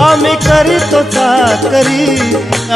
आम्ही करीतो चाकरी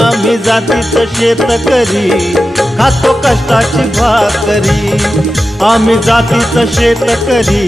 आम्ही जातीचं शेत करी खातो कष्टाची भाकरी. आम्ही जातीचं शेत करी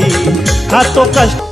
खातो कष्ट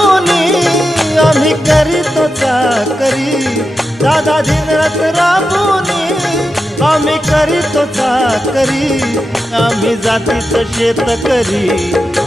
आम्ही करीतो चाकरी दादा दिनरात राबोनी आम्ही करीतो चाकरी आम्ही जातीचं शेत करी.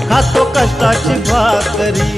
खातो कष्टाची भाकरी.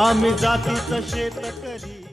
आम्ही जातीचं शेत करी.